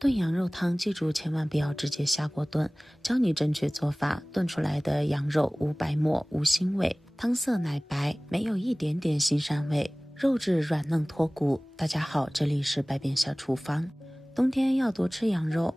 炖羊肉汤，记住千万不要直接下锅炖，教你正确做法。炖出来的羊肉无白沫、无腥味，汤色奶白，没有一点点腥膻味，肉质软嫩脱骨。大家好，这里是百变小厨房。冬天要多吃羊肉，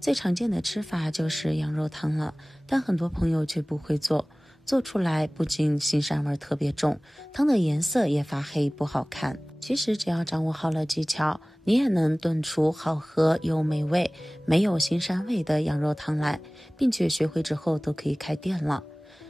最常见的吃法就是羊肉汤了，但很多朋友却不会做，做出来不仅腥膻味特别重，汤的颜色也发黑，不好看。其实只要掌握好了技巧，你也能炖出好喝又美味、没有腥膻味的羊肉汤来，并且学会之后都可以开店了。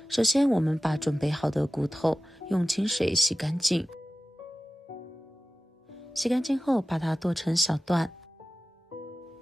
首先，我们把准备好的骨头用清水洗干净，洗干净后把它剁成小段，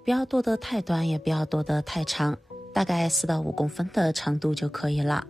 不要剁得太短，也不要剁得太长，大概四到五公分的长度就可以了。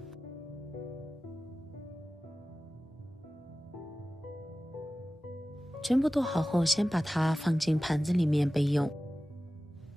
全部剁好后，先把它放进盘子里面备用。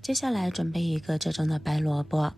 接下来准备一个这种的白萝卜，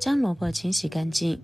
将萝卜清洗干净。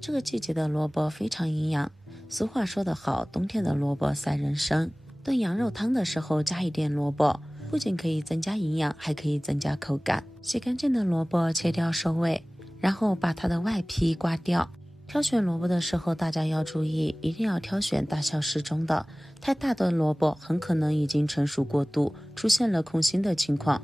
这个季节的萝卜非常营养，俗话说得好，冬天的萝卜赛人参。炖羊肉汤的时候加一点萝卜，不仅可以增加营养，还可以增加口感。洗干净的萝卜切掉首尾，然后把它的外皮刮掉。挑选萝卜的时候，大家要注意，一定要挑选大小适中的。太大的萝卜很可能已经成熟过度，出现了空心的情况，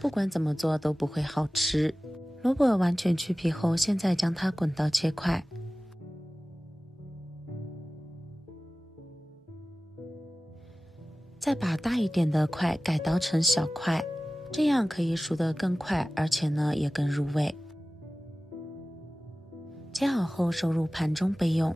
不管怎么做都不会好吃。萝卜完全去皮后，现在将它滚刀切块，再把大一点的块改刀成小块，这样可以熟得更快，而且呢也更入味。切好后收入盘中备用。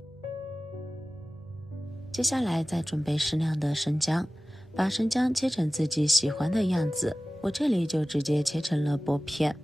接下来再准备适量的生姜，把生姜切成自己喜欢的样子，我这里就直接切成了薄片。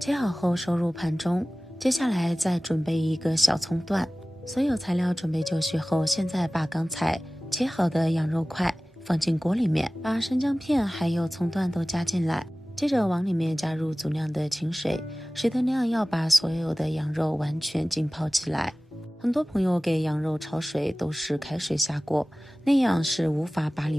切好后收入盘中。接下来再准备一个小葱段。所有材料准备就绪后，现在把刚才切好的羊肉块放进锅里面，把生姜片还有葱段都加进来。接着往里面加入足量的清水，水的量要把所有的羊肉完全浸泡起来。很多朋友给羊肉焯水都是开水下锅，那样是无法把里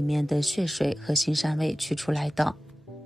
面的血水和腥膻味去出来的。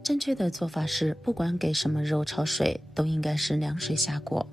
正确的做法是，不管给什么肉焯水，都应该是凉水下锅，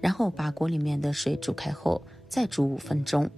然后把锅里面的水煮开后再煮五分钟。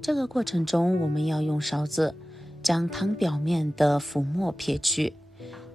这个过程中，我们要用勺子将汤表面的浮沫撇去。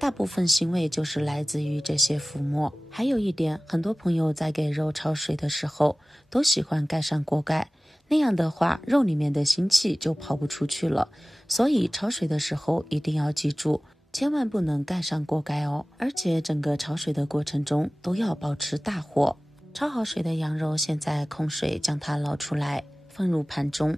大部分腥味就是来自于这些浮沫。还有一点，很多朋友在给肉焯水的时候都喜欢盖上锅盖，那样的话肉里面的腥气就跑不出去了。所以焯水的时候一定要记住，千万不能盖上锅盖哦。而且整个焯水的过程中都要保持大火。焯好水的羊肉，现在控水将它捞出来，放入盘中。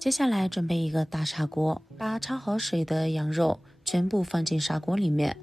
接下来准备一个大砂锅，把焯好水的羊肉全部放进砂锅里面，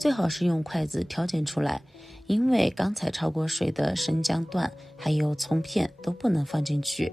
最好是用筷子挑拣出来，因为刚才焯过水的生姜段还有葱片都不能放进去。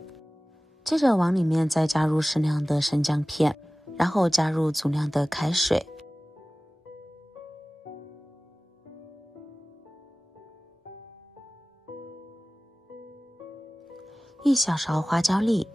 接着往里面再加入适量的生姜片，然后加入足量的开水，一小勺花椒粒。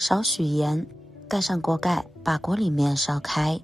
少许盐，盖上锅盖，把锅里面烧开。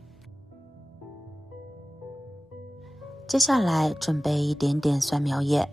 接下来准备一点点蒜苗叶，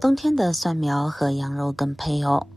冬天的蒜苗和羊肉更配哦。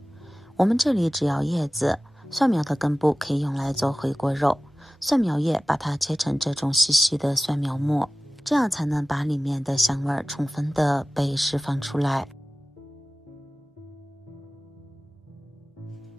我们这里只要叶子，蒜苗的根部可以用来做回锅肉。蒜苗叶把它切成这种细细的蒜苗末，这样才能把里面的香味充分的被释放出来。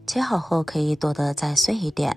切好后可以剁得再碎一点，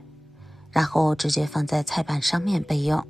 然后直接放在菜板上面备用。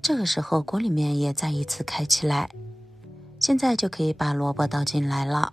这个时候锅里面也再一次开起来，现在就可以把萝卜倒进来了。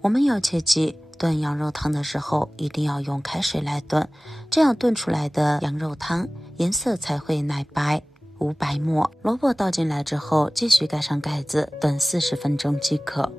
我们要切记，炖羊肉汤的时候一定要用开水来炖，这样炖出来的羊肉汤颜色才会奶白无白沫。萝卜倒进来之后，继续盖上盖子，炖四十分钟即可。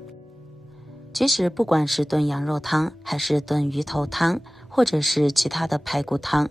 其实不管是炖羊肉汤，还是炖鱼头汤，或者是其他的排骨汤，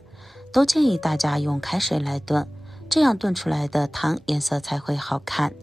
都建议大家用开水来炖，这样炖出来的汤颜色才会好看。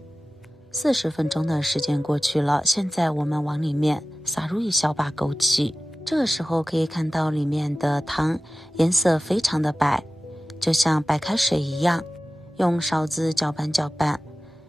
四十分钟的时间过去了，现在我们往里面撒入一小把枸杞，这个时候可以看到里面的汤颜色非常的白，就像白开水一样。用勺子搅拌搅拌，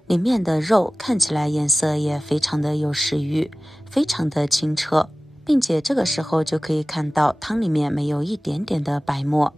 里面的肉看起来颜色也非常的有食欲，非常的清澈，并且这个时候就可以看到汤里面没有一点点的白沫。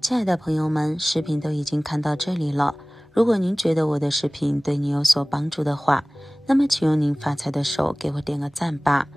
亲爱的朋友们，视频都已经看到这里了。如果您觉得我的视频对你有所帮助的话，那么请用您发财的手给我点个赞吧。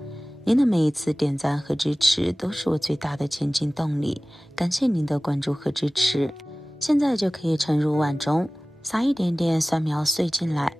您的每一次点赞和支持都是我最大的前进动力，感谢您的关注和支持。现在就可以盛入碗中，撒一点点蒜苗碎进来。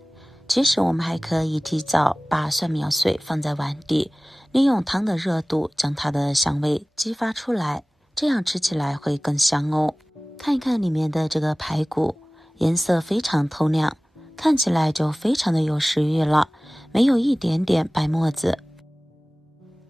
其实我们还可以提早把蒜苗碎放在碗底，利用汤的热度将它的香味激发出来。这样吃起来会更香哦。看一看里面的这个排骨，颜色非常透亮，看起来就非常的有食欲了，没有一点点白沫子。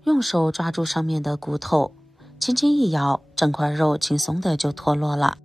用手抓住上面的骨头，轻轻一摇，整块肉轻松的就脱落了。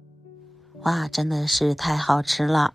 哇，真的是太好吃了！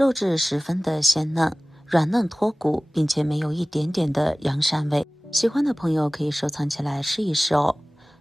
肉质十分的鲜嫩，软嫩脱骨，并且没有一点点的羊膻味。喜欢的朋友可以收藏起来试一试哦。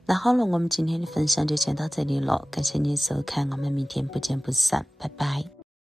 那好了，我们今天的分享就先到这里了，感谢您收看，我们明天不见不散，拜拜。